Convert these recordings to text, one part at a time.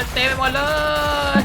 อนเต็มไปหมดเลย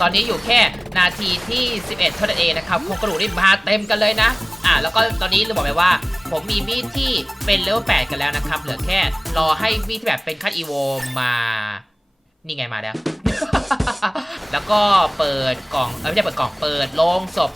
ตอนนี้อยู่แค่นาทีที่ 11 เท่านั้นเองนะครับโคงกระดูกนี่มาเต็มกันเลยนะ อ่าแล้วก็ตอนนี้เราบอกไปว่า ผมมีมีดที่เป็นเลเวล8กันแล้วนะครับ เหลือแค่รอให้มีดที่แบบเป็นคัดอีโวมา นี่ไงมาแล้ว แล้วก็เปิดกล่องเออไม่ใช่เปิดกล่องเปิดโลงศพ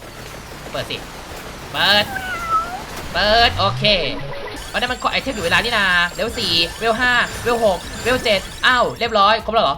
เปิดสิ เปิด เปิดโอเค วันนั้นมันกดไอเทมอยู่เวลานี่นาเวลสี่เวลห้าเวลหกเวลเจ็ดอ้าวเรียบร้อยครบแล้วเหรอ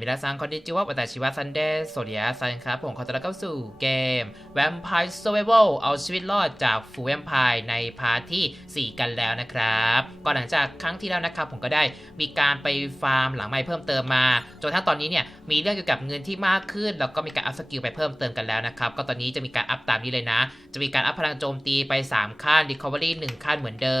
มิราซังคอนดิจิวะวัตชิวะซันเดย์สวัสดีครับซันครับผมขอต้อนรับเข้าสู่เกม Vampire Survival เอาชีวิตรอดจากฟูแวมไพร์ในพาร์ทที่ 4 กันแล้วนะครับก่อนหลังจากครั้งที่แล้วนะครับผมก็ได้มีการไปฟาร์มหลังไม้เพิ่มเติมมาจนทั้งตอนนี้เนี่ยมีเรื่องเกี่ยวกับเงินที่มากขึ้น แล้วก็มีการอัพสกิลไปเพิ่มเติมกันแล้วนะครับก็ตอนนี้จะมีการอัพตามนี้เลยนะ จะมีการอัพพลังโจมตีไป 3 ขั้น Recovery 1ขั้นเหมือนเดิ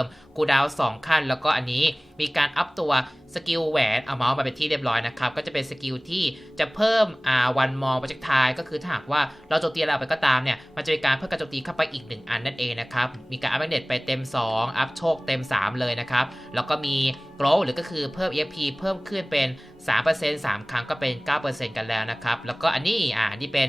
มกูดาว2ขั้น แล้วก็อันนี้มีการอัพตัวสกิลแหวนเอาเมาส์มาเป็นที่เรียบร้อยนะครับ ก็จะเป็นสกิลที่จะเพิ่มอ่าวันมองประจักษ์ทายก็คือถ้าหากว่าเราโจมตีอะไรไปก็ตามเนี่ย มันจะมีการเพิ่มการโจมตีเข้าไปอีก 1 อันนั่นเองนะครับ มีการอัพแมกเนตไปเต็ม 2 อัพโชคเต็ม 3 เลยนะครับ แล้วก็มี โกลหรือก็คือเพิ่ม EFP เพิ่มขึ้นเป็น 3% 3 ครั้งก็เป็น 9%กันแล้วนะครับ แล้วก็อันนี้อ่านี่เป็น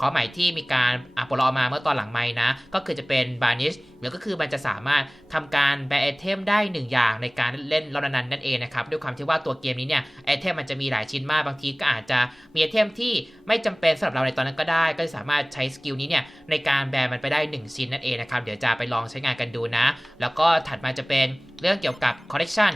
ขอใหม่ที่มีการอะปลดอมาเมื่อตอนหลังไม่นะ ก็คือจะเป็น Banish หรือก็คือมันจะสามารถทำการแบไอเทมได้ 1 อย่างในการเล่นรอบนั้นนั่นเองนะครับ ด้วยความที่ว่าตัวเกมนี้เนี่ยไอเทมมันจะมีหลายชิ้นมากบางทีก็อาจจะมีไอเทมที่ไม่จำเป็นสำหรับเราในตอนนั้นก็ได้ ก็จะสามารถใช้สกิลนี้เนี่ยในการแบมันไปได้ 1 ชิ้นนั่นเองนะครับเดี๋ยวจะไปลองใช้งานกันดูนะ แล้วก็ถัดมาจะเป็นเรื่องเกี่ยวกับคอลเล t ชัน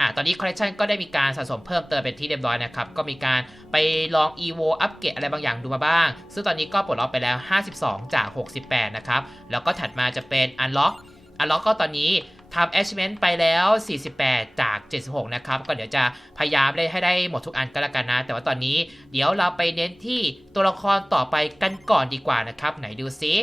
อะตอนนี้คอลเล t ชันก็ได้มีการสะสมเพิ่มเติมเป็นที่เรียบร้อยนะครับ ก็มีการไปลอง EVO อัปเกรดอะไรบางอย่างดูมาบ้าง ซึ่งตอนนี้ก็ปลดล็อกไปแล้ว 52 จาก 68 นะครับ แล้วก็ถัดมาจะเป็น Unlock Unlock ก็ตอนนี้ทำ achievement ไปแล้ว 48 จาก 76 นะครับ ก็เดี๋ยวจะพยายามเล่นให้ได้หมดทุกอันก็แล้วกันนะ แต่ว่าตอนนี้เดี๋ยวเราไปเน้นที่ตัวละครต่อไปกันก่อนดีกว่านะครับ ไหนดูซิ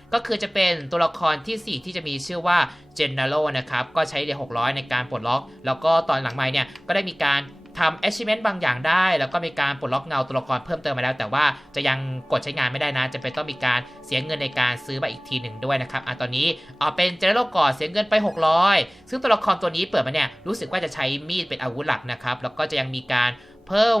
ก็คือจะเป็นตัวละครที่ 4 ที่จะมีชื่อว่า Gennaro นะครับ ก็ใช้เหรียญ600 ในการปลดล็อก แล้วก็ตอนหลังไม้เนี่ยก็ได้มีการทำ achievement บางอย่างได้ แล้วก็มีการปลดล็อกเงาตัวละครเพิ่มเติมมาแล้ว แต่ว่าจะยังกดใช้งานไม่ได้นะ จะเป็นต้องมีการเสียเงินในการซื้อมาอีกทีหนึ่งด้วยนะครับอะตอนนี้เอาเป็น Gennaro ก่อนเสียเงินไป 600 ซึ่งตัวละครตัวนี้เปิดมาเนี่ยรู้สึกว่าจะใช้มีดเป็นอาวุธหลักนะครับ แล้วก็จะยังมีการเพิ่ม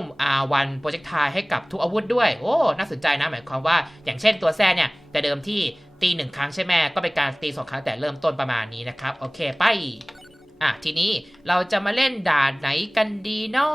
อาวันโปรเจกต์ทายให้กับทุกอาวุธด้วย โอ้ น่าสนใจนะ หมายความว่า อย่างเช่นตัวแซ่เนี่ย แต่เดิมที่ ตีหนึ่งครั้งใช่ไหมก็เป็นการตีสองครั้งแต่เริ่มต้นประมาณนี้นะครับ โอเคไปอะทีนี้เราจะมาเล่นด่านไหนกันดีนอ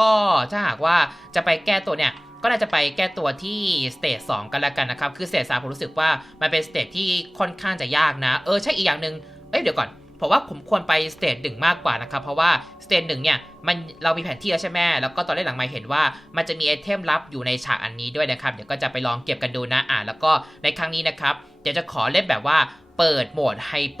ก็ถ้าหากว่าจะไปแก้ตัวเนี่ยก็น่าจะไปแก้ตัวที่สเตจ2กันละกันนะครับ คือสเตจสามผมรู้สึกว่ามันเป็นสเตจที่ค่อนข้างจะยากนะ เออใช่อีกอย่างหนึ่งเอ้ยเดี๋ยวก่อน ผมว่าผมควรไปสเตจหนึ่งมากกว่านะครับ เพราะว่าสเตจหนึ่งเนี่ยมันเรามีแผนที่แล้วใช่ไหมแล้วก็ตอนเล่นหลังไม่เห็นว่ามันจะมีไอเทมลับอยู่ในฉากอันนี้ด้วยนะครับ เดี๋ยวก็จะไปลองเก็บกันดูนะอ่าแล้วก็ในครั้งนี้นะครับเดี๋ยวจะขอเล่นแบบว่า เปิดโหมดไฮเป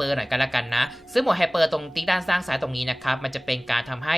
อร์หน่อยกันละกันนะ ซึ่งโหมดไฮเปอร์ตรงติ๊กด้านซ้างซ้ายตรงนี้นะครับ มันจะเป็นการทำให้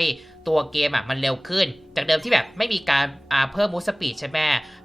ตัวเกมอะมันเร็วขึ้น จากเดิมที่แบบไม่มีการเพิ่มมูสปีดใช่ไหม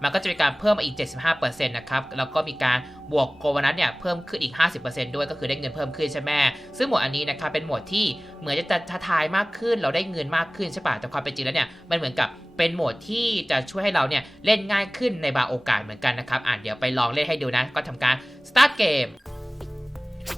มันก็จะมีการเพิ่มมาอีก 75%นะครับ แล้วก็มีการบวกโกวานัสเนี่ยเพิ่มขึ้นอีก 50%ด้วยก็คือได้เงินเพิ่มขึ้นใช่ไหมซึ่งโหมดอันนี้นะครับเป็นโหมดที่เหมือนจะท้าทายมากขึ้น เราได้เงินมากขึ้นใช่ป่ะแต่ความเป็นจริงแล้วเนี่ยมันเหมือนกับเป็นโหมดที่จะช่วยให้เราเนี่ยเล่นง่ายขึ้นในบางโอกาสเหมือนกันนะครับอะเดี๋ยวไปลองเล่นให้ดูนะก็ทำการ start game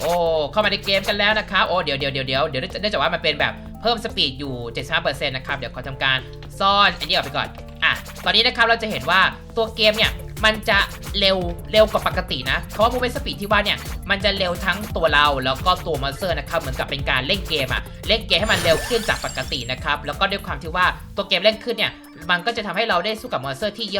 โอ้เข้ามาในเกมกันแล้วนะครับโอ้เดี๋ยวเดี๋ยวเดี๋ยวเดี๋ยวเดี๋ยวเนื่องจากว่ามันเป็นแบบเพิ่มสปีดอยู่ 75%นะครับเดี๋ยวขอทำการซ่อนอันนี้ออกไปก่อนอะตอนนี้นะครับเราจะเห็นว่าตัวเกมเนี่ย มันจะเร็วเร็วกว่าปกตินะเพราะว่า movement speed ที่ว่าเนี่ยมันจะเร็วทั้งตัวเราแล้วก็ตัวมอนสเตอร์นะครับเหมือนกับเป็นการเล่นเกมอะเล่นเกมให้มันเร็วขึ้นจากปกตินะครับแล้วก็ด้วยความที่ว่าตัวเกมเล่นขึ้นเนี่ยมันก็จะทำให้เราได้สู้กับมอนสเตอร์ที่เย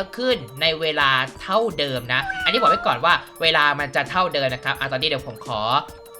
อะขึ้นในเวลาเท่าเดิมนะ อันนี้บอกไว้ก่อนว่าเวลามันจะเท่าเดิมนะครับอะตอนนี้เดี๋ยวผมขอ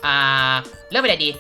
อ่าเริ่มไปไหนดี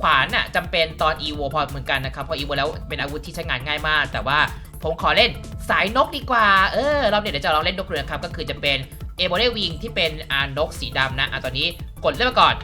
ขวานน่ะจำเป็นตอน EVO พอเหมือนกันนะครับเพราะ EVO แล้วเป็นอาวุธที่ใช้งานง่ายมาก แต่ว่า ผมขอเล่นสายนกดีกว่า เออรอบนี้เดี๋ยวจะลองเล่นนกเรือนครับ ก็คือจะเป็นเอโบเดวิงที่เป็นอานกสีดำนะ อะตอนนี้กดเล่นมาก่อน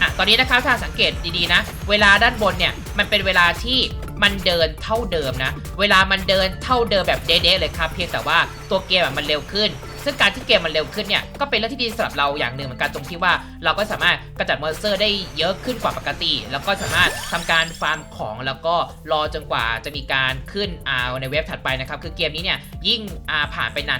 อะตอนนี้นะครับถ้าสังเกตดีๆนะ เวลาด้านบนเนี่ย มันเป็นเวลาที่มันเดินเท่าเดิมนะ เวลามันเดินเท่าเดิมแบบเด๊ะๆเลยครับ เพียงแต่ว่าตัวเกมอะมันเร็วขึ้น ซึ่งการที่เกมมันเร็วขึ้นเนี่ยก็เป็นเรื่องที่ดีสำหรับเราอย่างหนึ่งเหมือนกันตรงที่ว่าเราก็สามารถกระจัดมอนสเตอร์ได้เยอะขึ้นกว่าปกติ แล้วก็สามารถทำการฟาร์มของแล้วก็รอจนกว่าจะมีการขึ้นอ่าในเว็บถัดไปนะครับคือเกมนี้เนี่ยยิ่งอ่าผ่านไปนาน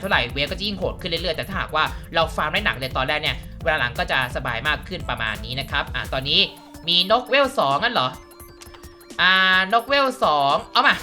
เท่าไหร่เว็บก็จะยิ่งโหดขึ้นเรื่อยๆแต่ถ้าหากว่าเราฟาร์มได้หนักเลยตอนแรกเนี่ยเวลาหลังก็จะสบายมากขึ้นประมาณนี้นะครับอ่าตอนนี้มีนกเวลสองงั้นเหรออ่านกเวลสองเอามา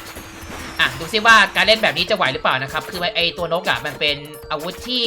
อะดูซิว่าการเล่นแบบนี้จะไหวหรือเปล่านะครับ คือไอตัวนกอะมันเป็นอาวุธที่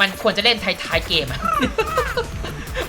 มันควรจะเล่นท้ายๆเกม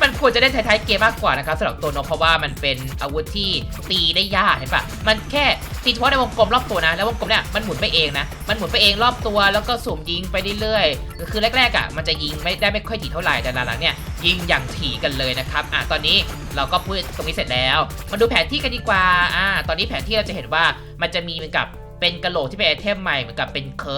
มันควรจะเล่นท้ายๆเกมมากกว่านะครับสำหรับตัวนกเพราะว่ามันเป็นอาวุธที่ตีได้ยากเห็นปะมันแค่ตีเฉพาะในวงกลมรอบตัวนะ แล้ววงกลมเนี่ยมันหมุนไปเองนะ มันหมุนไปเองรอบตัวแล้วก็สุ่มยิงไปเรื่อยๆ คือแรกๆอะมันจะยิงไม่ได้ไม่ค่อยถี่เท่าไหร่ แต่หลังๆเนี่ยยิงอย่างถี่กันเลยนะครับ อะตอนนี้เราก็พูดตรงนี้เสร็จแล้ว มาดูแผนที่กันดีกว่า อ่า ตอนนี้แผนที่เราจะเห็นว่ามันจะมีเหมือนกับ เป็นกระโหลกที่เป็นไอเทมใหม่เหมือนกับเป็นเคิ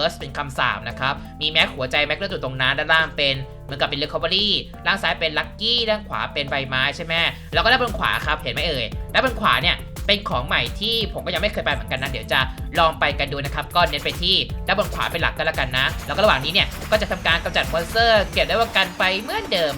ร์สเป็นคำสาปนะครับ มีแม็กหัวใจแม็กเลือดอยู่ตรงนั้นด้านล่างเป็นเหมือนกับเป็นเรคอเวอรี่ล่างซ้ายเป็นลัคกี้ด้านขวาเป็นใบไม้ใช่ไหมแล้วก็ด้านบนขวาครับเห็นไหมเอ่ยด้านบนขวาเนี่ยเป็นของใหม่ที่ผมก็ยังไม่เคยไปเหมือนกันนะ เดี๋ยวจะลองไปกันดูนะครับก็เน้นไปที่ด้านบนขวาเป็นหลักกันแล้วกันนะ แล้วก็ระหว่างนี้เนี่ยก็จะทำการกำจัดมอนสเตอร์ เก็บได้ว่ากันไปเหมือนเดิม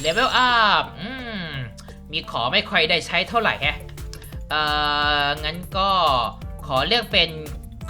เลเวลอัพมีขอไม่ค่อยได้ใช้เท่าไหร่แฮะเอ่องั้นก็ ขอเลือกเป็น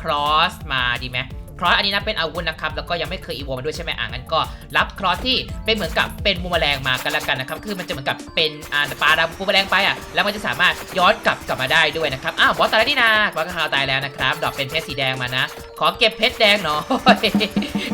cross มาดีไหม cross อันนี้นะเป็นอาวุธนะครับ แล้วก็ยังไม่เคยอีโวมาด้วยใช่ไหมอะงั้นก็รับ cross ที่เป็นเหมือนกับเป็นมูมแมลงมากันละกันนะครับคือมันจะเหมือนกับเป็นอ่าปลาดำมูมแมลงไปอะแล้วมันจะสามารถย้อนกลับกลับมาได้ด้วยนะครับอ้าวบอสตายแล้วนี่นะบอสกระคาวตายแล้วนะครับดอกเป็นเพชรสีแดงมานะ ขอเก็บเพชรแดงหน่อย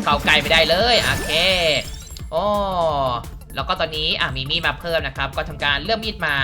เข้าไกลไม่ได้เลยโอเคโอ้ แล้วก็ตอนนี้อะมีมีดมาเพิ่มนะครับ ก็ทำการเลือกมีดมา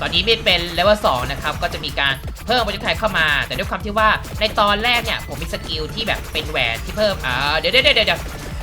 ตอนนี้มีดเป็นเลเวล2นะครับ ก็จะมีการเพิ่มโปรเจกต์ไทยเข้ามา แต่ด้วยความที่ว่าในตอนแรกเนี่ยผมมีสกิลที่แบบเป็นแหวนที่เพิ่ม อ่า เดี๋ยวเดี๋ยวเดี๋ยวเดี๋ยว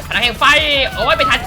พลังแห่งไฟ โอ้ยไม่ทัน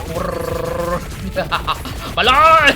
มาเลย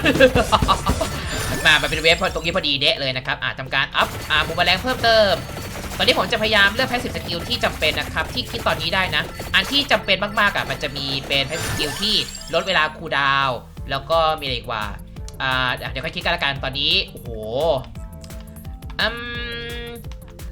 มามาเป็นเวฟพอตรงนี้พอดีเดะเลยนะครับ อ่าทำการอัพ อ่าบูมแมลงเพิ่มเติม ตอนนี้ผมจะพยายามเลือกแพสซีฟสกิลที่จำเป็นนะครับ ที่คิดตอนนี้ได้นะ อันที่จำเป็นมากๆอะมันจะมีเป็นแพสซีฟสกิลที่ลดเวลาคูลดาวน์แล้วก็มีอะไรอีกว่าอ่าเดี๋ยวค่อยคิดกันละกันตอนนี้โอ้โหอืม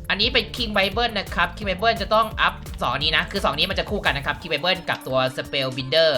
อันนี้เป็น King Bible นะครับ King Bible จะต้องอัพสองนี้นะ คือ 2 นี้มันจะคู่กันนะครับ King Bible กับตัว Spell Binder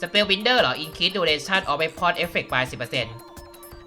Spell Binder เหรอ Increase duration of weapon effect by 10%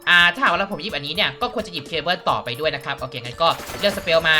อ่าถ้าหากว่าเราผมหยิบอันนี้เนี่ยก็ควรจะหยิบ King Bible ต่อไปด้วยนะครับโอเคงั้นก็เลือก Spell มา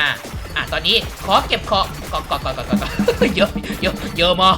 อะตอนนี้ขอเก็บของก่อนก่อนก่อนก่อนก่อนก่อนเยอะเยอะเยอะมาก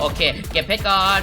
โอเค เก็บเพชรก่อน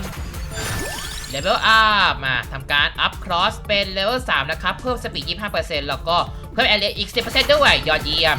เลเวลอัพมาทำการอัพครอสเป็นเลเวล3นะครับ เพิ่มสปีด 25%แล้วก็เพิ่มแอเรียอีก 10%ด้วย ยอดเยี่ยม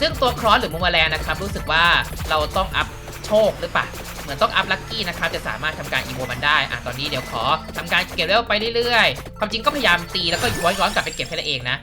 ซึ่งตัวครอสหรือมูมแมลงนะครับ รู้สึกว่าเราต้องอัพโชคหรือเปล่า เหมือนต้องอัพลัคกี้นะครับจะสามารถทำการอีโวมันได้อะตอนนี้เดี๋ยวขอทำการเก็บเลเวลไปเรื่อยๆ ความจริงก็พยายามตีแล้วก็ย้อนย้อนกลับไปเก็บแค่นั้นเองนะ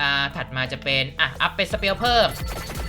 อ่าถัดมาจะเป็นอะอัพเป็นสเปลเพิ่ม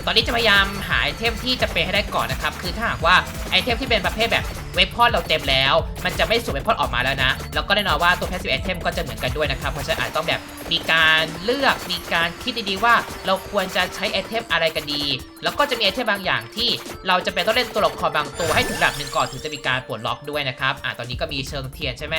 ตอนนี้จะพยายามหาไอเทมที่จะเป็นให้ได้ก่อนนะครับ คือถ้าหากว่าไอเทมที่เป็นประเภทแบบเวพอนเราเต็มแล้ว มันจะไม่สูงเวพอนออกมาแล้วนะ แล้วก็แน่นอนว่าตัวแพสซีฟไอเทมก็จะเหมือนกันด้วยนะครับ เพราะฉะนั้นอาจต้องแบบมีการเลือก มีการคิดดีๆว่าเราควรจะใช้ไอเทมอะไรกันดี แล้วก็จะมีไอเทมบางอย่างที่เราจะเป็นต้องเล่นตัวละครบางตัวให้ถึงระดับหนึ่งก่อนถึงจะมีการปลดล็อกด้วยนะครับ อะตอนนี้ก็มีเชิงเทียนใช่ไหม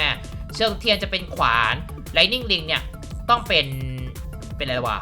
เชิงเทียนจะเป็นขวาน Lightning Ring เนี่ยต้องเป็น เป็นอะไรวะ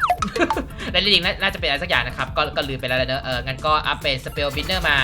แลนลิงน่าจะเป็นอะไรสักอย่างนะครับ ก็ก็ลืมไปแล้วเนอะเอองั้นก็อัพเป็นสเปลบินเนอร์มา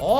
โอ้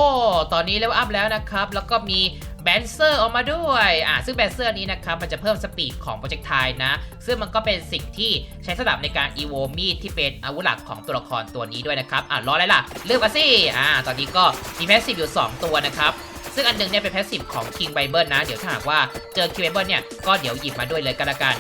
ตอนนี้เลเวลอัพแล้วนะครับ แล้วก็มีแบนเซอร์ออกมาด้วยอ่าซึ่งแบนเซอร์นี้นะครับมันจะเพิ่มสปีดของโปรเจกต์ไทนะ ซึ่งมันก็เป็นสิ่งที่ใช้สำหรับในการอีโวมีดที่เป็นอาวุธหลักของตัวละครตัวนี้ด้วยนะครับ อ่ารออะไรล่ะ เลือกมาสิอ่าตอนนี้ก็มีแพสซีฟอยู่ 2 ตัวนะครับ ซึ่งอันหนึงเนี่ยเป็นแพสซีฟของ King Bible นะ เดี๋ยวถ้าหากว่าเจอ King Bible เนี่ยก็เดี๋ยวหยิบมาด้วยเลยกันละกัน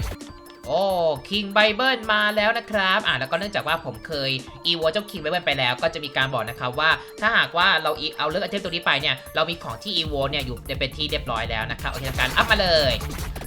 โอ้ King Bible มาแล้วนะครับอ่าแล้วก็เนื่องจากว่าผมเคยอีโวเจ้า King Bible ไปแล้ว ก็จะมีการบอกนะครับว่าถ้าหากว่าเราอีเอาเลือกไอเทมตัวนี้ไปเนี่ยเรามีของที่อีโวเนี่ยอยู่เป็นที่เรียบร้อยแล้วนะครับโอเคทำการอัพมาเลย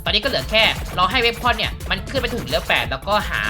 ตอนนี้ก็เหลือแค่รอให้เว็บพอนเนี่ยมันขึ้นไปถึงเลเวล8แล้วก็หา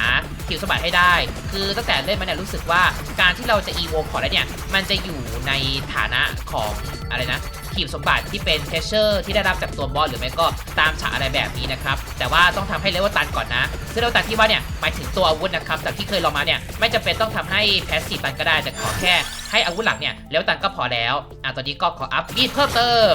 คิวสมบัติให้ได้ คือตั้งแต่เล่นมาเนี่ยรู้สึกว่าการที่เราจะอีโวขอแล้วเนี่ยมันจะอยู่ในฐานะของอะไรนะ ขีบสมบัติที่เป็นเทเชอร์ที่ได้รับจากตัวบอสหรือไม่ก็ตามฉากอะไรแบบนี้นะครับ แต่ว่าต้องทำให้เลเวลตันก่อนนะ ซึ่งเลเวลตันที่ว่าเนี่ยหมายถึงตัวอาวุธนะครับจากที่เคยลองมาเนี่ยไม่จำเป็นต้องทำให้แพสซีฟตันก็ได้แต่ขอแค่ให้อาวุธหลักเนี่ยเลเวลตันก็พอแล้วอะตอนนี้ก็ขออัพมีดเพิ่มเติม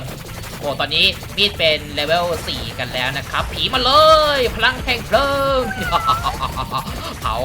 โอ้ตอนนี้มีดเป็นเลเวล4กันแล้วนะครับผีมาเลย พลังแห่งเพลิงเผา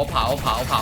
เผาเผาเผา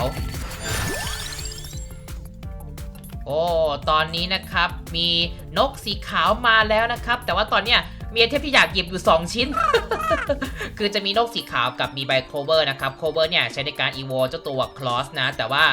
โอ้ตอนนี้นะครับมีนกสีขาวมาแล้วนะครับ แต่ว่าตอนเนี้ยมีไอเทมที่อยากหยิบอยู่ 2 ชิ้น คือจะมีนกสีขาวกับมีใบโคเวอร์นะครับโคเวอร์เนี่ยใช้ในการอีโวเจ้าตัวคลอสนะ แต่ว่า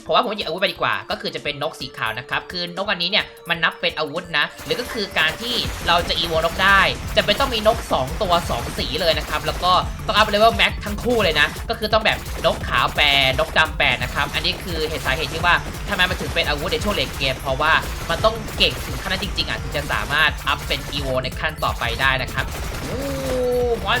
ผมว่าผมหยิบอาวุธไปดีกว่า ก็คือจะเป็นนกสีขาวนะครับ คือนกอันนี้เนี่ยมันนับเป็นอาวุธนะ หรือก็คือการที่เราจะอีโวนกได้ จะเป็นต้องมีนก 2 ตัว 2 สีเลยนะครับ แล้วก็ต้องอัพเลเวลแม็กทั้งคู่เลยนะ ก็คือต้องแบบนกขาวแปรนกดำแปรนะครับ อันนี้คือเหตุสาเหตุที่ว่าทำไมมันถึงเป็นอาวุธในช่วงเลนเกม เพราะว่ามันต้องเก่งถึงขั้นนั้นจริงๆอะถึงจะสามารถอัพเป็นอีโวในขั้นต่อไปได้นะครับอู้ มอน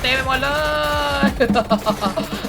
เต็มไปหมดเลย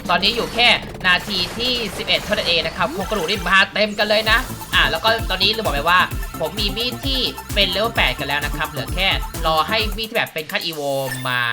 ตอนนี้อยู่แค่นาทีที่ 11 เท่านั้นเองนะครับโครงกระดูกนี่มาเต็มกันเลยนะ อะแล้วก็ตอนนี้ลืมบอกไปว่า ผมมีมีดที่เป็นเลเวล8กันแล้วนะครับ เหลือแค่รอให้มีดที่แบบเป็นขั้นอีโวมา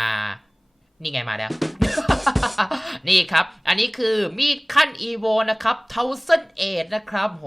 นี่ไงมาแล้ว นี่ครับ อันนี้คือมีดขั้นอีโวนะครับเทาเซนเอนะครับ โห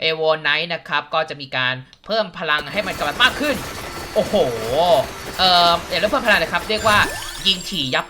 เอโวไนท์นะครับ ก็จะมีการเพิ่มพลังให้มันกำลังมากขึ้น โอ้โห เอ่อเดี๋ยวเพิ่มพลังนะครับ เรียกว่ายิงถี่ยับ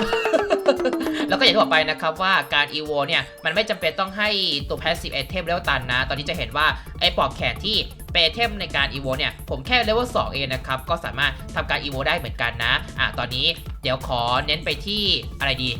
แล้วก็อย่างที่บอกไปนะครับว่าการอีโวเนี่ย มันไม่จำเป็นต้องให้ตัวแพสซีฟไอเทมเลเวลตันนะ ตอนนี้จะเห็นว่า ไอ้ปอกแขนที่เป็นไอเทมในการอีโวเนี่ย ผมแค่เลเวลสองเองนะครับ ก็สามารถทำการอีโวได้เหมือนกันนะ อะตอนนี้เดี๋ยวขอเน้นไปที่อะไรดี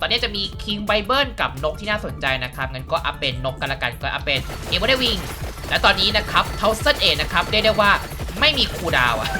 ตอนนี้จะมี King Bible กับนกที่น่าสนใจนะครับงั้นก็อัพเป็นนกกันละกันก็อัพเป็น e v o ได้วิงและตอนนี้นะครับเทาเซนเอนะครับเรียกได้ว่าไม่มีคูดาวอะ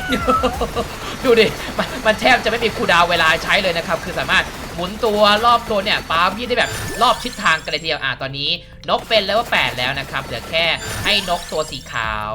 ดูดิมันมันแทบจะไม่มีคูดาวเวลาใช้เลยนะครับ คือสามารถหมุนตัวรอบตัวเนี่ยปาพี่ได้แบบรอบทิศทางกันเลยทีเดียวอะตอนนี้นกเป็นเลเวล8แล้วนะครับเหลือแค่ให้นกตัวสีขาว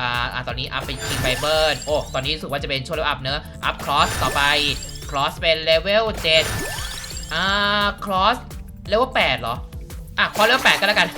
อ่าอะตอนนี้อัพเป็น King Bible โอ้ตอนนี้รู้สึกว่าจะเป็นช่วงเลเวลอัพเนอะอัพครอสต่อไปครอสเป็นเลเวล7 อ่าครอสเลเวล8เหรอ อะครอสเลเวล8ก็แล้วกัน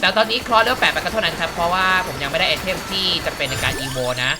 แต่ตอนนี้ครอสเลเวล8ไปก็เท่านั้นครับ เพราะว่าผมยังไม่ได้ไอเทมที่จะเป็นในการอีโวนะ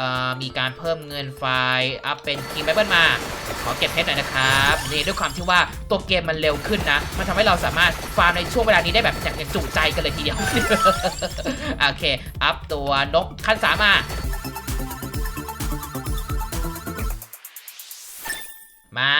อ่อมีการเพิ่มเงินไฟล์อัพเป็น King Bible มา ขอเก็บเพชรหน่อยนะครับ นี่ด้วยความที่ว่าตัวเกมมันเร็วขึ้นนะ มันทำให้เราสามารถฟาร์มในช่วงเวลานี้ได้แบบอย่างจุใจกันเลยทีเดียว โอเค อัพตัวนกขั้นสามมา มา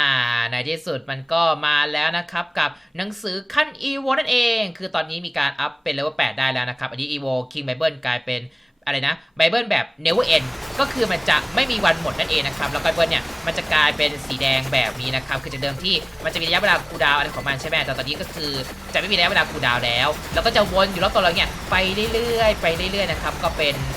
ในที่สุดมันก็มาแล้วนะครับ กับหนังสือขั้น EVO นั่นเอง คือตอนนี้มีการอัพเป็นเลเวล8ได้แล้วนะครับ อันนี้ EVO King Bible กลายเป็น อะไรนะ Bible แบบ Never End ก็คือมันจะไม่มีวันหมดนั่นเองนะครับ แล้ว Bible เนี่ยมันจะกลายเป็นสีแดงแบบนี้นะครับ คือจากเดิมที่มันจะมีระยะเวลาคูลดาวน์อะไรของมันใช่ไหมแต่ตอนนี้ก็คือจะไม่มีระยะเวลาคูลดาวน์แล้ว แล้วก็จะวนอยู่รอบตัวเราเนี่ยไปเรื่อยๆ ไปเรื่อยๆนะครับ ก็เป็น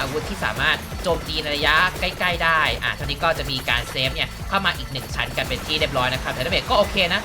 อาวุธที่สามารถโจมตีในระยะใกล้ ๆ ได้อ่าทีนี้ก็จะมีการเซฟเนี่ยเข้ามาอีกหนึ่งชั้นกันเป็นที่เรียบร้อยนะครับแต่ดาเมจก็โอเคนะ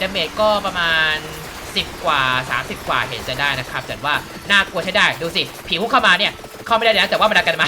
ดาเมจก็ประมาณ10 กว่า 30 กว่าเห็นจะได้นะครับแต่ว่าน่ากลัวใช้ได้ดูสิ ผีพุ่งเข้ามาเนี่ย เข้าไม่ได้นะแต่ว่ามันดันกันมา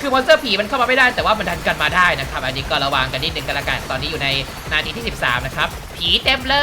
คือมอนสเตอร์ผีมันเข้ามาไม่ได้แต่ว่ามันดันกันมาได้นะครับ อันนี้ก็ระวังกันนิดนึงกันละกันตอนนี้อยู่ในนาทีที่ 13 นะครับ ผีเต็มเล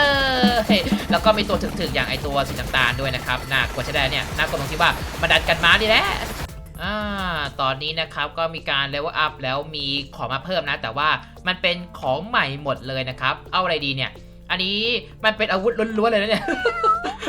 ย แล้วก็มีตัวถึกๆอย่างไอตัวสีน้ำตาลด้วยนะครับน่ากลัวใช้ได้เนี่ยน่ากลัวตรงที่ว่ามันดันกันมานี่แหละอ่าตอนนี้นะครับก็มีการเลเวลอัพแล้วมีของมาเพิ่มนะ แต่ว่ามันเป็นของใหม่หมดเลยนะครับ เอาอะไรดีเนี่ย อันนี้มันเป็นอาวุธล้วนๆเลยนะเนี่ย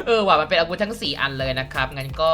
เออว่ะมันเป็นอาวุธทั้ง 4 อันเลยนะครับ งั้นก็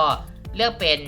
เลือกเป็น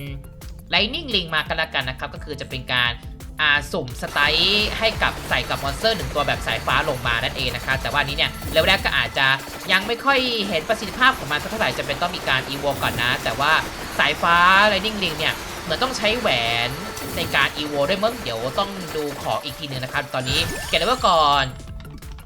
Lightning Ring มากันละกันนะครับ ก็คือจะเป็นการอาสุ่มสไตล์ให้กับใส่กับมอนสเตอร์หนึ่งตัวแบบสายฟ้าลงมานั่นเองนะครับแต่ว่านี้เนี่ยเลเวลแรกก็อาจจะยังไม่ค่อยเห็นประสิทธิภาพของมันสักเท่าไหร่จะเป็นต้องมีการอีโวก่อนนะ แต่ว่าสายฟ้า Lightning Ring เนี่ยเหมือนต้องใช้แหวนในการอีโวด้วยมั้งเดี๋ยวต้องดูของอีกทีหนึ่งนะครับ ตอนนี้เก็บเลเวลก่อน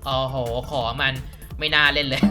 โอ้โหขอมันไม่น่าเล่นเลย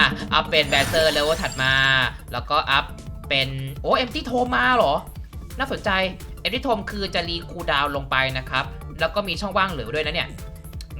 อะอัพเป็นแบเซอร์เลเวลถัดมา แล้วก็อัพ เป็นโอ้เอ็มที่โทรมาเหรอ น่าสนใจเอ็มที่โทมคือจะรีคูดาวลงไปนะครับ แล้วก็มีช่องว่างเหลือด้วยนะเนี่ย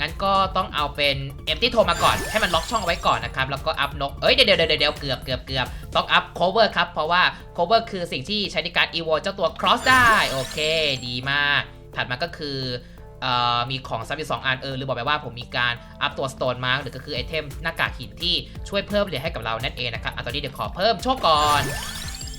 งั้นก็ต้องเอาเป็นเอ็มที่โทรมาก่อนให้มันล็อกช่องเอาไว้ก่อนนะครับ แล้วก็อัพนก เอ้ยเดี๋ยวเดี๋ยวเดี๋ยวเกือบเกือบเกือบต้องอัพ cover ครับ เพราะว่า cover คือสิ่งที่ใช้ในการ evo เจ้าตัว cross ได้ โอเค ดีมาก ถัดมาก็คือมีของซับอีกสองอันเออหรือบอกไปว่าผมมีการอัพตัว stone mark หรือก็คือไอเทมหน้ากากหินที่ช่วยเพิ่มเหรียญให้กับเรานั่นเองนะครับอะตอนนี้เดี๋ยวขอเพิ่มโชคก่อน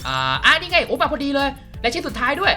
อ่าอะนี่ไงโอ้มาพอดีเลยและชิ้นสุดท้ายด้วย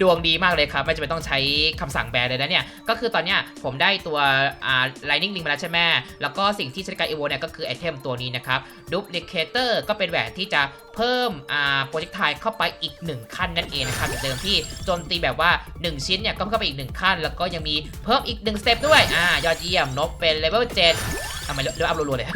ดวงดีมากเลยครับ ไม่จำเป็นต้องใช้คำสั่งแบนเลยนะเนี่ย ก็คือตอนเนี้ยผมได้ตัวอ่า Lightning Ring มาแล้วใช่ไหมแล้วก็สิ่งที่ใช้การ Evo เนี่ยก็คือไอเทมตัวนี้นะครับ Duplicator ก็เป็นแหวนที่จะเพิ่มอ่าโปรเจกต์ไทเข้าไปอีก 1 ขั้นนั่นเองนะครับจากเดิมที่โจมตีแบบว่า 1 ชิ้นเนี่ยก็เพิ่มเข้าไปอีก 1 ขั้น แล้วก็ยังมีเพิ่มอีก1สเต็ปด้วยอ่ายอดเยี่ยมนกเป็นเลเวล7ทำไมเลือกอัพรัวๆเลย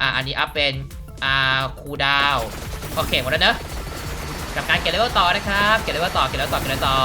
อ่าอันนี้อัพเป็นอ่าคูดาว โอเคหมดแล้วเนอะกับการเก็บเลเวลต่อนะครับเก็บเลเวลต่อเก็บเลเวลต่อเก็บเลเวลต่อ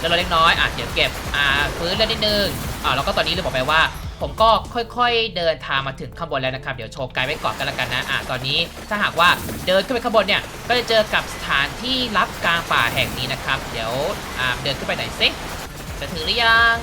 แล้วเราเล็กน้อยอะเดี๋ยวเก็บอ่าฟื้นเลือดนิดนึงอ่าแล้วก็ตอนนี้ลืมบอกไปว่า ผมก็ค่อยๆเดินทางมาถึงข้างบนแล้วนะครับเดี๋ยวโชว์ไกด์ไว้ก่อนกันละกันนะอ่าตอนนี้ถ้าหากว่าเดินขึ้นไปข้างบนเนี่ยก็จะเจอกับสถานที่รับกลางป่าแห่งนี้นะครับ เดี๋ยวอ่าเดินขึ้นไปไหนอยสิจะถึงหรือยัง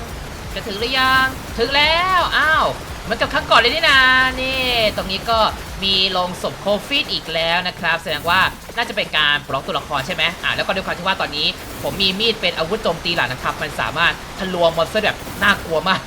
จะถึงหรือยังถึงแล้วอ้าว มือนกับครั้งก่อนเลยนี่นานี่ ตรงนี้ก็มีลงศพโคฟิดอีกแล้วนะครับ แสดงว่าน่าจะเป็นการปลอกตัวละครใช่ไหมอ่าแล้วก็ด้วยความที่ว่าตอนนี้ ผมมีมีดเป็นอาวุธโจมตีหลักนะครับ มันสามารถทะลวงมอนสเตอร์แบบน่ากลัวมาก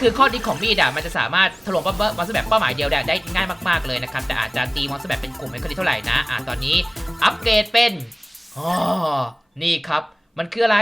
คือข้อดีของมีดอะมันจะสามารถทะลวงมอนสเตอร์แบบเป้าหมายเดียวได้ได้ง่ายมากๆเลยนะครับแต่อาจจะตีมอนสเตอร์แบบเป็นกลุ่มไม่ค่อยดีเท่าไหร่นะอ่าตอนนี้อัปเกรดเป็นอ๋อนี่ครับ มันคืออะไร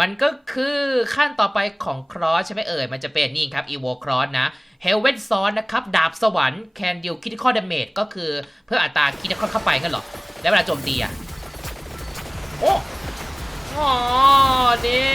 มันก็คือขั้นต่อไปของครอสใช่ไหมเอ่ย มันจะเป็นนี่ครับ Evo Cross นะ Helvet Sword นะครับ ดาบสวรรค์ Can deal critical damage ก็คือเพื่ออัตราคิดเข้าไปกันหรอ แล้วเวลาโจมตีอะ โอ้อ๋อนี่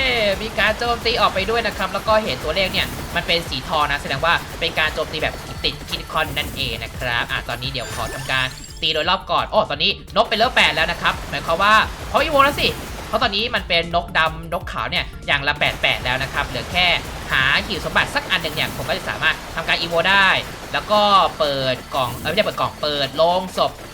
มีการโจมตีออกไปด้วยนะครับ แล้วก็เห็นตัวเลขเนี่ย มันเป็นสีทองนะ แสดงว่าเป็นการโจมตีแบบติดคิดคอนนั่นเองนะครับอะตอนนี้เดี๋ยวขอทำการตีโดยรอบก่อน โอ้ ตอนนี้นกเป็นเลเวลแปดแล้วนะครับ หมายความว่าเพราอีโวแล้วสิ เพราะตอนนี้มันเป็นนกดำนกขาวเนี่ยอย่างละ8 8 แล้วนะครับเหลือแค่หาหีบสมบัติสักอันหนึ่งเนี่ยผมก็จะสามารถทำการอีโวได้ แล้วก็เปิดกล่องเออไม่ใช่เปิดกล่องเปิดโลงศพ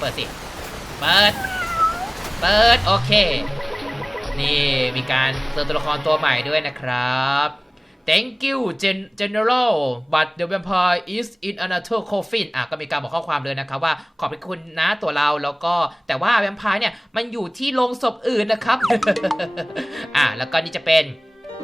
เปิดสิ เปิด เปิด โอเค นี่มีการเติมตัวละครตัวใหม่ด้วยนะครับ Thank you Gen General but the vampire is in another coffin อะก็มีการบอกข้อความเลยนะครับว่าขอบคุณนะตัวเราแล้วก็แต่ว่าแวมไพร์เนี่ยมันอยู่ที่โรงศพอื่นนะครับ อะแล้วก็นี่จะเป็น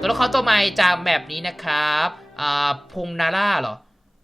ตัวละครตัวใหม่จากแมปนี้นะครับอ่าพุงนาร่าเหรอ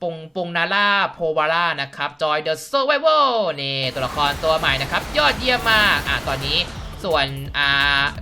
ปุงปุงนาร่าโพวาร่านะครับ Joy the Survival นี่ตัวละครตัวใหม่นะครับ ยอดเยี่ยมมากอะตอนนี้ ส่วน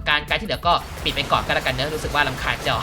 การการที่เหลือก็ปิดไปก่อนก็แล้วกันเนอะรู้สึกว่าลำคาญจอ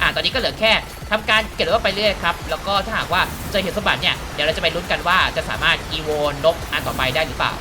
อะตอนนี้ก็เหลือแค่ทำการเก็บไว้ไปเรื่อยครับ แล้วก็ถ้าหากว่าเจอเห็นสมบัติเนี่ยเดี๋ยวเราจะไปลุ้นกันว่าจะสามารถอีโวนกอันต่อไปได้หรือเปล่า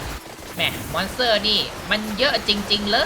แหมมอนสเตอร์นี่มันเยอะจริง ๆ เล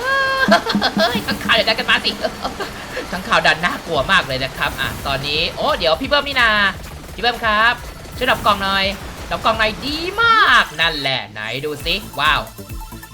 ยข้งข่าวเดี๋ยวดันกันมาสิข้งข่าวดันน่ากลัวมากเลยนะครับอะตอนนี้โอ้เดี๋ยวพี่เบิ้มนี่นาพี่เบิ้มครับช่วยดับกล่องหน่อยดับกล่องหน่อยดีมากนั่นแหละไหนดูสิว้าว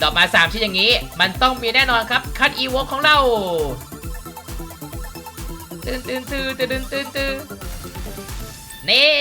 ดอกมาสามชิ้นอย่างนี้ มันต้องมีแน่นอนครับคัดอีวอของเราตื่นตื่นตื่นตื่นตื่นตื่นนี่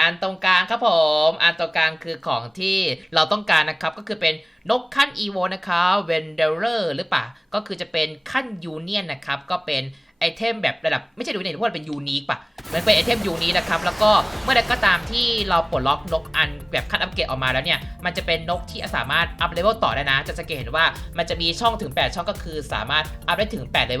อันตรงกลางครับผม อันตรงกลางคือของที่เราต้องการนะครับ ก็คือเป็นนกขั้นอีโวนะครับเวนเดอร์หรือเปล่า ก็คือจะเป็นขั้นยูเนียนนะครับ ก็เป็น ไอเทมแบบระดับไม่ใช่ดูเนี่ยเพราะว่าเป็นยูนิคป่ะมันเป็นไอเทมยูนี้นะครับแล้วก็เมื่อใดก็ตามที่เราปลดล็อกนกอันแบบคัดอัปเกรดออกมาแล้วเนี่ยมันจะเป็นนกที่สามารถอัพเลเวลต่อได้นะ จะสังเกตเห็นว่ามันจะมีช่องถึง 8 ช่องก็คือสามารถอัพได้ถึง8เลเ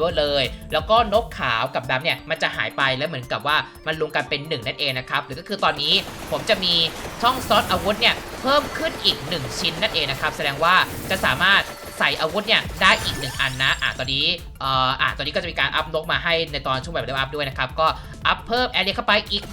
วลเลย แล้วก็นกขาวกับดำเนี่ยมันจะหายไปแล้วเหมือนกับว่ามันรวมกันเป็น 1 นั่นเองนะครับหรือก็คือตอนนี้ผมจะมีช่องซอสอาวุธเนี่ยเพิ่มขึ้นอีก 1 ชิ้นนั่นเองนะครับแสดงว่าจะสามารถ ใส่อาวุธเนี่ยได้อีกหนึ่งอันนะอะตอนนี้เอ่ออะตอนนี้ก็จะมีการอัพนกมาให้ในตอนช่วงแบบเลเวลอัพด้วยนะครับ ก็อัพเพิ่มแอเรียเข้าไปอีก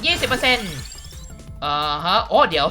20%เอ่อฮะโอ้เดี๋ยว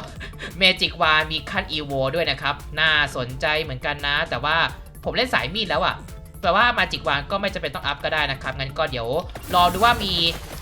เมจิกวามีขั้นอีโวด้วยนะครับ น่าสนใจเหมือนกันนะ แต่ว่าผมเล่นสายมีดแล้วอะแปลว่ามาจิกวานก็ไม่จำเป็นต้องอัพก็ได้นะครับงั้นก็เดี๋ยวรอดูว่ามี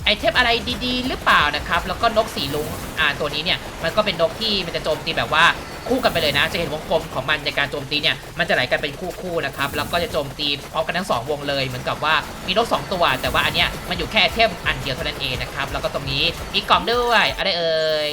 ไอเทมอะไรดีๆ หรือเปล่านะครับ แล้วก็นกสีลุงอ่าตัวนี้เนี่ยมันก็เป็นนกที่มันจะโจมตีแบบว่าคู่กันไปเลยนะ จะเห็นวงกลมของมันในการโจมตีเนี่ยมันจะไหลกันเป็นคู่ๆนะครับแล้วก็จะโจมตีพร้อมกันทั้งสองวงเลย เหมือนกับว่ามีนกสองตัว แต่ว่าอันเนี้ยมันอยู่แค่เทมอันเดียวเท่านั้นเองนะครับแล้วก็ตรงนี้มีกล่องด้วยอะไรเอ่ย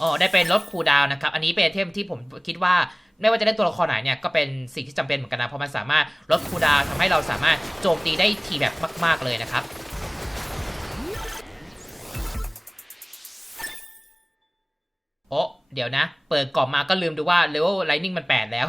อ๋อได้เป็นลดคูดาวนะครับอันนี้เป็นเทมที่ผมคิดว่าไม่ว่าจะได้ตัวละครไหนเนี่ยก็เป็นสิ่งที่จำเป็นเหมือนกันนะเพราะมันสามารถลดคูดาวน์ทำให้เราสามารถโจมตีได้ทีแบบมาก ๆเลยนะครับ โอ้เดี๋ยวนะ เปิดกล่องมาก็ลืมดูว่าเลเวลไลนิ่งมัน 8 แล้ว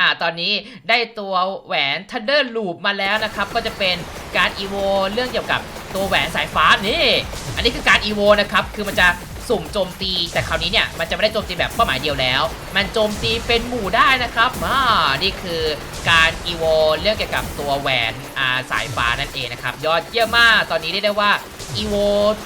อ่า ตอนนี้ได้ตัวแหวน Thunder Loop มาแล้วนะครับ ก็จะเป็นการอีโวเรื่องเกี่ยวกับตัวแหวนสายฟ้านี่ อันนี้คือการอีโวนะครับ คือมันจะสุ่มโจมตี แต่คราวนี้เนี่ย มันจะไม่ได้โจมตีแบบเป้าหมายเดียวแล้ว มันโจมตีเป็นหมู่ได้นะครับอ่านี่คือการอีโวเรื่องเกี่ยวกับตัวแหวนอ่าสายฟ้านั่นเองนะครับ ยอดเยี่ยมมาก ตอนนี้เรียกได้ว่าอีโว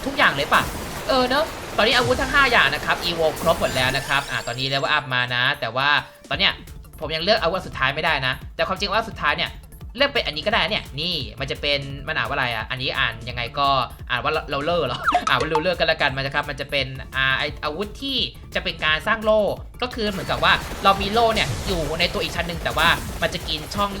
ทุกอย่างเลยป่ะเออเนอะ ตอนนี้อาวุธทั้ง 5 อย่างนะครับอีโวครบหมดแล้วนะครับอ่าตอนนี้เลเวลอัพมานะ แต่ว่าตอนเนี้ยผมยังเลือกอาวุธสุดท้ายไม่ได้นะ แต่ความจริงว่าสุดท้ายเนี่ยเลือกเป็นอันนี้ก็ได้เนี่ยนี่มันจะเป็นมันอ่านว่าอะไรอะอันนี้อ่านยังไงก็อ่านว่าเราเลอร์หรออ่านว่าเราเลอร์กันละกันมันจะครับมันจะเป็นอ่าไออาวุธที่จะเป็นการสร้างโล่ก็คือเหมือนกับว่าเรามีโล่เนี่ยอยู่ในตัวอีกชั้นหนึ่งแต่ว่ามันจะกินช่องเ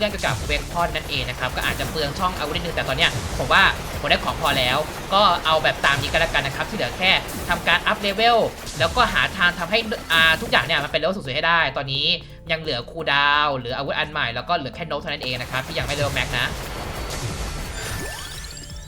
รื่องเกี่ยวกับเวกพอนนั่นเองนะครับก็อาจจะเปลืองช่องอาวุธนิดนึงแต่ตอนเนี้ยผมว่าผมได้ของพอแล้ว ก็เอาแบบตามนี้ก็แล้วกันนะครับที่เหลือแค่ทำการอัพเลเวลแล้วก็หาทางทำให้อาทุกอย่างเนี่ยมันเป็นเลเวลสูงๆให้ได้ ตอนนี้ยังเหลือคูดาวเหลืออาวุธอันใหม่แล้วก็เหลือแค่โนตเท่านั้นเองนะครับที่ยังไม่เลเวลแม็กนะ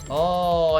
โอ้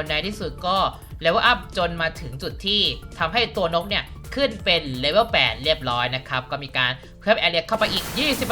ในที่สุดก็เลเวลอัพจนมาถึงจุดที่ทำให้ตัวนกเนี่ย ขึ้นเป็นเลเวล8เรียบร้อยนะครับ ก็มีการเพิ่มแอเรียเข้าไปอีก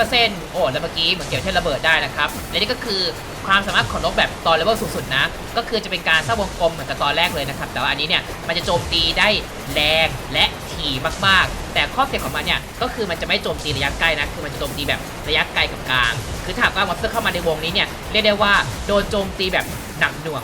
20%โอ้แล้วเมื่อกี้เหมือนเกี่ยวเทระเบิดได้นะครับและนี่ก็คือความสามารถของนกแบบตอนเลเวลสูงสุดนะ ก็คือจะเป็นการสร้างวงกลมเหมือนกับตอนแรกเลยนะครับ แต่ว่าอันนี้เนี่ยมันจะโจมตีได้แรงและถี่มากๆ แต่ข้อเสียของมันเนี่ยก็คือมันจะไม่โจมตีระยะใกล้นะ คือมันจะโจมตีแบบระยะไกลกับกลาง คือถ้ากว่ามอนสเตอร์เข้ามาในวงนี้เนี่ยเรียกได้ว่าโดนโจมตีแบบ หนักหน่วง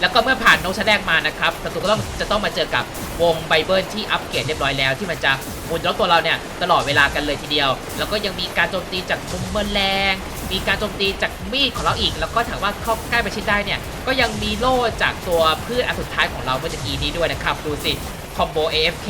แล้วก็เมื่อผ่านโนชั้นแรกมานะครับศัตรูก็ต้องจะต้องมาเจอกับวงไบเบิลที่อัปเกรดเรียบร้อยแล้ว ที่มันจะหมุนล็อกตัวเราเนี่ยตลอดเวลากันเลยทีเดียว แล้วก็ยังมีการโจมตีจากมุมแมลง มีการโจมตีจากมีดของเราอีก แล้วก็ถามว่าเข้าใกล้ไปชิดได้เนี่ย ก็ยังมีโล่จากตัวพืชอันสุดท้ายของเราเมื่อกี้นี้ด้วยนะครับ ดูสิคอมโบ AFK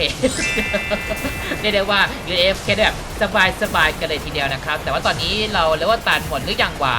เรียกได้ว่ายืน AFK แบบสบายสบายๆกันเลยทีเดียวนะครับ แต่ว่าตอนนี้เราเรียกว่าตันหมดหรือยังว่า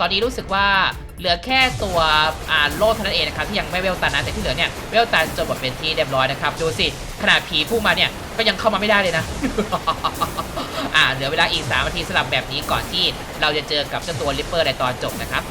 ตอนนี้รู้สึกว่า เหลือแค่ตัวอ่าโล่เท่านั้นเองนะครับที่ยังไม่เวลตันนะแต่ที่เหลือเนี่ยเวลตันจนหมดเป็นที่เรียบร้อยนะครับดูสิขนาดผีพุ่งมาเนี่ยก็ยังเข้ามาไม่ได้เลยนะอ่าเหลือเวลาอีก3นาทีสลับแบบนี้ก่อนที่เราจะเจอกับเจ้าตัวลิปเปอร์ในตอนจบนะครับ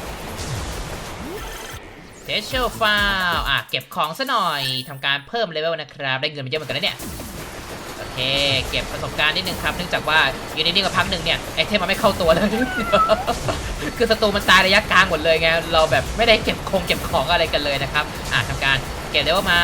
เทเชลฟาวอะเก็บของซะหน่อยทำการเพิ่มเลเวลนะครับ ได้เงินมาเยอะเหมือนกันนะเนี่ย เค เก็บประสบการณ์นิดนึงครับ เนื่องจากว่าอยู่นิ่งๆกับพักหนึ่งเนี่ยไอเทมมันไม่เข้าตัวเลย คือศัตรูมันตายระยะกลางหมดเลยไง เราแบบไม่ได้เก็บคงเก็บของอะไรกันเลยนะครับ อะทำการเก็บเลเวลมา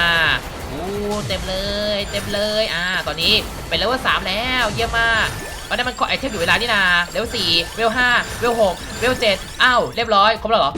อู้เต็มเลย เต็มเลย อ่า ตอนนี้เป็นเลเวลสามแล้ว เยี่ยมมากวันนั้นมันขอไอเทมอยู่เวลานี่นาเลเวลสี่เลเวลห้าเลเวลหกเลเวลเจ็ดอ้าวเรียบร้อยครบแล้วเหรอ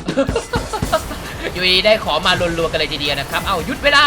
อยู่ดีได้ขอมารัวๆกันเลยทีเดียวนะครับ เอ้าหยุดเวลา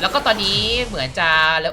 แล้วก็ตอนนี้เหมือนจะ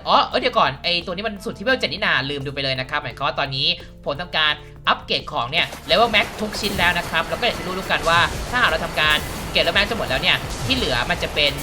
อ๋อเออเดี๋ยวก่อนไอตัวนี้มันสุดที่เวลเจ็ดนี่นาลืมดูไปเลยนะครับหมายความว่าตอนนี้ผมทำการอัปเกรดของเนี่ยเลเวลแม็กทุกชิ้นแล้วนะครับแล้วก็อย่างที่รู้ๆกันว่าถ้าหากเราทำการเกรดเลเวลแม็กจะหมดแล้วเนี่ยที่เหลือมันจะเป็น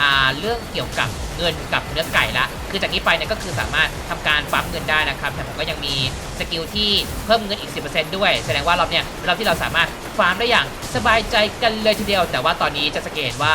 อ่าเรื่องเกี่ยวกับเงินกับเนื้อไก่ละ คือจากนี้ไปเนี่ยก็คือสามารถทำการฟัมเงินได้นะครับ แต่ผมก็ยังมีสกิลที่เพิ่มเงินอีก 10%ด้วย แสดงว่าเราเนี่ยเราที่เราสามารถฟาร์มได้อย่างสบายใจกันเลยทีเดียว แต่ว่าตอนนี้จะสังเกตว่า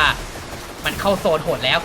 มันเข้าโซนโหดแล้ว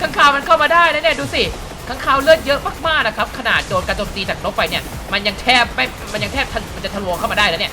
ข้างคาวมันเข้ามาได้นะเนี่ยดูสิข้างคาวเลือดเยอะมากๆนะครับขนาดโดนการโจมตีจากนกไปเนี่ยมันยังแทบไม่มันยังแทบมันจะทะลวงเข้ามาได้แล้วเนี่ย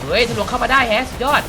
เฮ้ยทะลวงเข้ามาได้แฮสุดยอด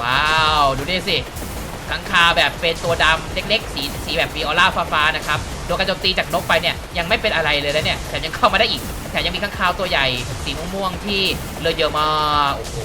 ว้าวดูนี่สิข้างคาวแบบเป็นตัวดำเล็กๆ สีสีแบบมีออร่าฟ้าๆนะครับโดนการโจมตีจากนกไปเนี่ยยังไม่เป็นอะไรเลยนะเนี่ยแถมยังเข้ามาได้อีกแถมยังมีข้างคาวตัวใหญ่สีม่วงๆที่เลือดเยอะมากโอ้โห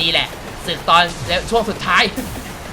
นี่แหละ ศึกตอนแล้วช่วงสุดท้าย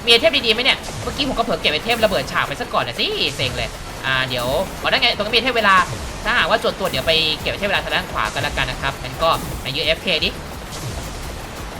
มีไอเทมดีๆไหมเนี่ย เมื่อกี้ผมก็เผลอเก็บไอเทมระเบิดฉากไปซะก่อนนะสิเซ็งเลย อ่าเดี๋ยวบอกได้ไงตรงนี้มีไอเทมเวลา ถ้าหากว่าจดตัวเดี๋ยวไปเก็บไอเทมเวลาทางด้านขวากันละกันนะครับงั้นก็มา UFK ดิ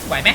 ไหวไหม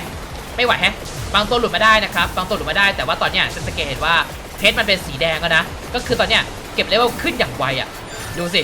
ไม่ไหวแฮะ บางตัวหลุดมาได้นะครับ บางตัวหลุดมาได้ แต่ว่าตอนเนี้ยจะสังเกตเห็นว่าเพชรมันเป็นสีแดงแล้วนะ ก็คือตอนเนี้ยเก็บเลเวลขึ้นอย่างไวอะ ดูสิ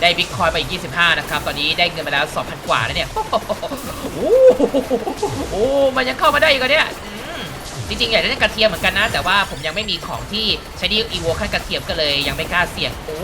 ได้บิตคอยไปอีก 25 นะครับ ตอนนี้ได้เงินมาแล้ว 2,000 กว่าแล้วเนี่ย โอ้โหโอ้มันยังเข้ามาได้อีกเหรอเนี่ยจริงๆอยากจะเล่นกระเทียมเหมือนกันนะ แต่ว่าผมยังไม่มีของที่ใช้ดีอีโวขั้นกระเทียมก็เลยยังไม่กล้าเสี่ยง โอ้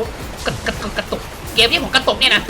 กระกระกระกระตุก เกมนี้ผมกระตุกเนี่ยนะ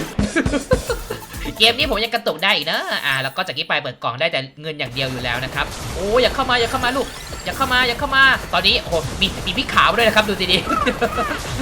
เกมนี้ผมยังกระตุกได้อีกนะอ่าแล้วก็จากนี้ไปเปิดกล่องได้แต่เงินอย่างเดียวอยู่แล้วนะครับโอ้อย่าเข้ามาอย่าเข้ามาลูกอย่าเข้ามาอย่าเข้ามาตอนนี้โอ้โหมีมีพี่ขาวด้วยนะครับดูสิดี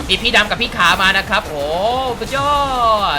มีพี่ดำกับพี่ขาวมานะครับโอ้สุดยอ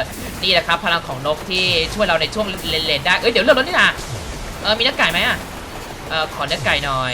ดนี่แหละครับพลังของนกที่ช่วยเราในช่วงเลนๆได้เอ้ยเดี๋ยวเลือกรถนี่นะเออมีเนื้อไก่ไหมอะเออขอเนื้อไก่หน่อย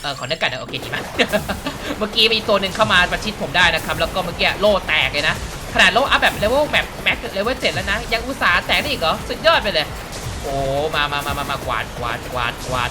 เออขอเนื้อไก่หน่อยโอเคดีมากเมื่อกี้มีตัวหนึ่งเข้ามาประชิดผมได้นะครับแล้วก็เมื่อกี้โล่แตกเลยนะ ขนาดโล่อัพแบบเลเวลแบบแม็กเลเวลเจ็ดแล้วนะ ยังอุตส่าห์แตกได้อีกเหรอ สุดยอดไปเลย โอ้มามามามามากวาดกวาดกวาดกวาด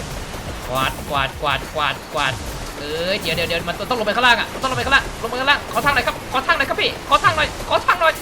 กวาดกวาดกวาดกวาดกวาดเอ้ยเดี๋ยวเดี๋ยวเดี๋ยวมันต้องลงไปข้างล่างอะต้องลงไปข้างล่างลงไปข้างล่างขอทางหน่อยครับขอทางหน่อยครับพี่ขอทางหน่อยขอทางหน่อย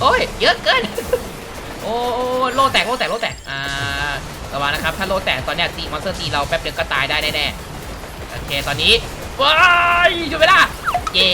โอ้ยเยอะเกินโอ้โลแตกโลแตกโลแตกอ่าระวังนะครับถ้าโลแตกตอนเนี้ยตีมอนสเตอร์ตีเราแป๊บเดียวก็ตายได้แน่ๆโอเคตอนนี้ว้ายหยุดเวลาเย้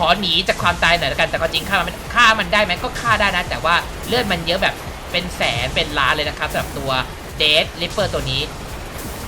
ขอหนีจากความตายหน่อยละกันแต่ก็จริงฆ่ามันฆ่ามันได้ไหมก็ฆ่าได้นะ แต่ว่าเลือดมันเยอะแบบเป็นแสนเป็นล้านเลยนะครับสำหรับตัวเดดลิปเปอร์ตัวนี้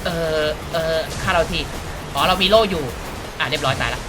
เออเออฆ่าเราทีอ๋อเรามีโล่อยู่ อะเรียบร้อยตายละ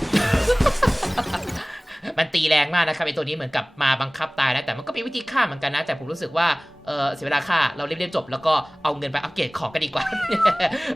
มันตีแรงมากนะครับไอตัวนี้เหมือนกับมาบังคับตายนะแต่มันก็มีวิธีฆ่าเหมือนกันนะ แต่ผมรู้สึกว่าเออเสียเวลาฆ่าเราเรียบๆจบ แล้วก็เอาเงินไปอัปเกรดของกันดีกว่า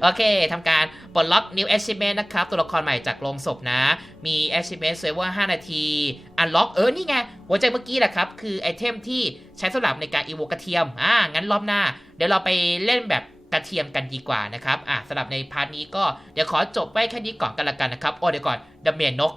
โอเคทำการปลดล็อก new achievement นะครับ ตัวละครใหม่จากโรงศพนะ มี achievement server 5 นาที unlock เออ นี่ไง หัวใจเมื่อกี้แหละครับ คือไอเทมที่ใช้สำหรับในการ evo กระเทียม อ่า งั้นรอบหน้า เดี๋ยวเราไปเล่นแบบกระเทียมกันดีกว่านะครับ อะสำหรับในพาร์ทนี้ก็เดี๋ยวขอจบไว้แค่นี้ก่อนกันละกันนะครับ โอ้เดี๋ยวก่อนดาเมจนก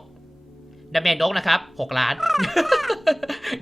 ดาเมจนกนะครับ6ล้าน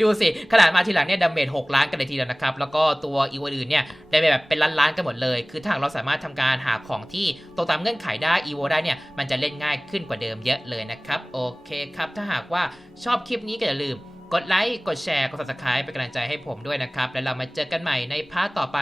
ดูสิขนาดมาทีหลังเนี่ยดาเมจ6ล้านกันเลยทีเดียวนะครับ แล้วก็ตัวอีวอื่นเนี่ยได้แบบเป็นล้านๆกันหมดเลย คือถ้าเราสามารถทำการหาของที่ตรงตามเงื่อนไขได้อีโวได้เนี่ย มันจะเล่นง่ายขึ้นกว่าเดิมเยอะเลยนะครับ โอเคครับ ถ้าหากว่าชอบคลิปนี้ก็อย่าลืม กดไลค์กดแชร์กด subscribe เป็นกำลังใจให้ผมด้วยนะครับ แล้วเรามาเจอกันใหม่ในพาร์ทต่อไป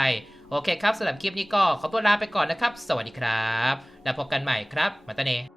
โอเคครับสำหรับคลิปนี้ก็ขอตัวลาไปก่อนนะครับ สวัสดีครับ แล้วพบกันใหม่ครับมาตาเน